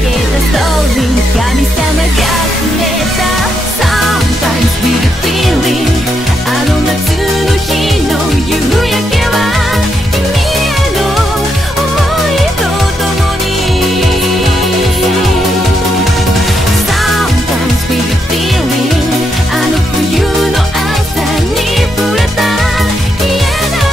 gave this